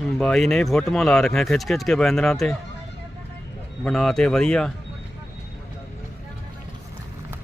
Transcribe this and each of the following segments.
ਬਾਈ ਨੇ ਫੋਟੋਆਂ ਲਾ ਰੱਖੀਆਂ ਖਿੱਚ ਖਿੱਚ ਕੇ ਬੈਨਰਾਂ ਤੇ। ਬਣਾਤੇ ਵਧੀਆ।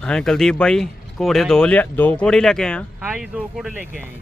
ਹਾਂ ਕੁਲਦੀਪ ਬਾਈ ਘੋੜੇ ਦੋ ਲਿਆ ਦੋ ਘੋੜੇ ਲੈ ਕੇ ਆਇਆ? ਹਾਂ ਜੀ ਦੋ ਘੋੜੇ ਲੈ ਕੇ ਆਏ ਜੀ।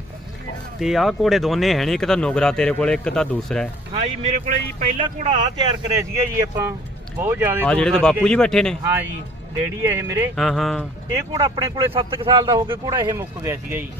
ਤੇ ਆਹ ਘੋੜੇ ਦੋਨੇ ਹੈ ਨਹੀਂ ਇੱਕ ਤਾਂ ਨੋਗਰਾ ਤੇਰੇ ਕੋਲ ਇੱਕ ਤਾਂ ਦੂਸਰਾ ਹੈ। ਹਾਂ ਜੀ ਮੇਰੇ ਕੋਲੇ ਜੀ ਪਹਿਲਾ ਘੋੜਾ ਆ ਤਿਆਰ ਕਰਿਆ ਸੀਗਾ ਜੀ ਆਪਾਂ। ਬਹੁਤ ਜ਼ਿਆਦਾ ਆ ਜਿਹੜੇ ਤੇ ਬਾਪੂ ਜੀ ਬੈਠੇ ਨੇ। ਹਾਂ ਜੀ ਡੈਡੀ ਹੈ ਇਹ ਮੇਰੇ। ਹਾਂ ਹਾਂ। ਇਹ ਘੋੜਾ ਆਪਣੇ ਕੋਲੇ 7 ਸਾਲ ਦਾ ਹੋ ਕੇ ਘੋੜਾ ਇਹ ਮੁੱਕ ਗਿਆ ਸੀਗਾ ਜੀ।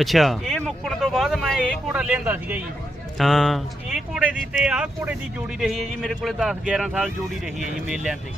ਅੱਛਾ। ਇਹ ਮੁੱਕਣ ਤੋਂ ਬਾਅਦ ਮੈਂ ਇਹ ਘੋੜਾ ਲਿਆਂਦਾ ਸੀਗਾ ਜੀ। ਹਾਂ। ਇਹ ਘੋੜੇ ਦੀ ਤੇ ਆਹ ਘੋੜੇ ਦੀ ਜੋੜੀ ਰਹੀ ਹੈ ਜੀ ਮੇਰੇ ਕੋਲੇ 10 11 ਸਾਲ ਜੋੜੀ ਰਹੀ ਹੈ ਜੀ ਮੇਲਿਆਂ ਤੇ।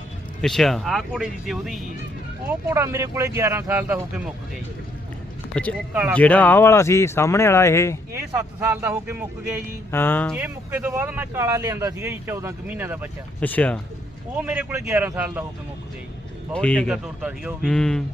ਅੱਛਾ। ਆਹ ਘੋੜੇ ਦੀ ਤੇ ਉਹਦੀ ਜੀ। ਉਹ ਘੋੜਾ ਮੇਰੇ ਕੋਲੇ 11 ਸਾਲ ਦਾ ਹੋ ਕੇ ਮੁੱਕ ਗਿਆ ਜੀ। ਅੱਛਾ ਉਹ ਕਾਲਾ ਜਿਹੜਾ ਆਹ ਵਾਲਾ ਸੀ ਸਾਹਮਣੇ ਵਾਲਾ ਇਹ? ਇਹ 7 ਸਾਲ ਦਾ ਹੋ ਕੇ ਮੁੱਕ ਗਿਆ ਜੀ। ਹਾਂ। ਇਹ ਮੁੱਕੇ ਤੋਂ ਬਾਅਦ ਮੈਂ ਕਾਲਾ ਲਿਆਂਦਾ ਸੀਗਾ ਜੀ 14 ਕੁ ਮਹੀਨਿਆਂ ਦਾ ਬੱਚਾ। ਅੱਛਾ। ਉਹ ਮੇਰੇ ਕੋਲੇ 11 ਸਾਲ ਦਾ ਹੋ ਕੇ ਮੁੱਕ ਗਿਆ ਜੀ। ਬਹੁਤ ਠੀਕ ਚੰਗਾ ਹੈ। ਤੁਰਦਾ ਸੀਗਾ ਉਹ ਵੀ। ਹੂੰ।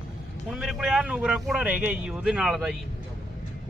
ਹੁਣ ਮੇਰੇ ਕੋਲੇ ਆ ਨੂਗਰਾ ਘੋੜਾ ਰਹਿ ਗਿਆ ਜੀ ਉਹਦੇ ਨਾਲ ਦਾ ਜੀ।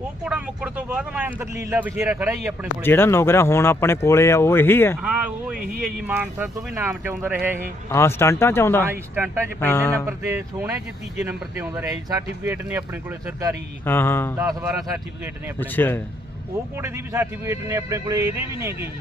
ਉਹ ਘੋੜਾ ਮੁੱਕਣ ਤੋਂ ਬਾਅਦ ਮੈਂ ਅੰਦਰ ਲੀਲਾ ਬਸ਼ੇਰਾ ਖੜਾ ਜੀ ਆਪਣੇ ਕੋਲੇ। ਜਿਹੜਾ ਨੋਗਰਾ ਹੁਣ ਆਪਣੇ ਕੋਲੇ ਆ ਉਹ ਇਹੀ ਹੈ? ਹਾਂ ਉਹ ਇਹੀ ਹੈ ਜੀ ਮਾਨਸਾ ਤੋਂ ਵੀ ਨਾਮ ਚ ਆਉਂਦਾ ਰਿਹਾ ਇਹ। ਹਾਂ ਸਟੰਟਾਂ ਚ ਆਉਂਦਾ ਹਾਂ ਜੀ ਸਟੰਟਾਂ 'ਚ ਪਹਿਲੇ ਹਾਂ। ਨੰਬਰ ਤੇ ਸੋਹਣੇ 'ਚ ਤੀਜੇ ਨੰਬਰ ਤੇ ਆਉਂਦਾ ਰਿਹਾ ਜੀ। ਸਰਟੀਫਿਕੇਟ ਨੇ ਆਪਣੇ ਕੋਲੇ ਸਰਕਾਰੀ ਜੀ। ਹਾਂ ਹਾਂ। 10 12 ਸਰਟੀਫਿਕੇਟ ਨੇ ਆਪਣੇ ਅੱਛਾ। ਕੋਲੇ। ਉਹ ਘੋੜੇ ਦੀ ਵੀ ਸਰਟੀਫਿਕੇਟ ਨੇ ਆਪਣੇ ਕੋਲੇ ਇਹਦੇ ਵੀ ਨੇਗੇ ਜੀ।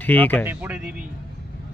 ਠੀਕ ਹੈ। ਵੱਡੇ ਘੋੜੇ ਦੀ ਵੀ।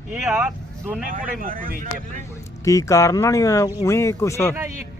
ਇਹ ਆ ਦੋਨੇ ਘੋੜੇ ਮੁੱਕ ਗਏ ਜੀ ਆਪਣੇ ਕੋਲੇ। ਕੀ ਕਾਰਨ ਨਹੀਂ ਉਹੀ ਕੁਛ ਇਹ ਨਾ ਜੀ ਇੱਕੇ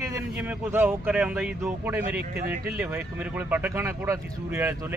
ਦਿਨ ਕੁਛ ਉਹ ਕਰਿਆ ਹੁੰਦਾ ਜੀ, ਦੋ ਘੋੜੇ ਮੇਰੇ ਇੱਕ ਦਿਨ ਢਿੱਲੇ ਹੋਏ, ਇੱਕ ਮੇਰੇ ਕੋਲੇ ਵੱਟ ਖਾਣਾ ਘੋੜਾ ਸੀ, ਸੂਰੇ ਵਾਲੇ ਤੋਂ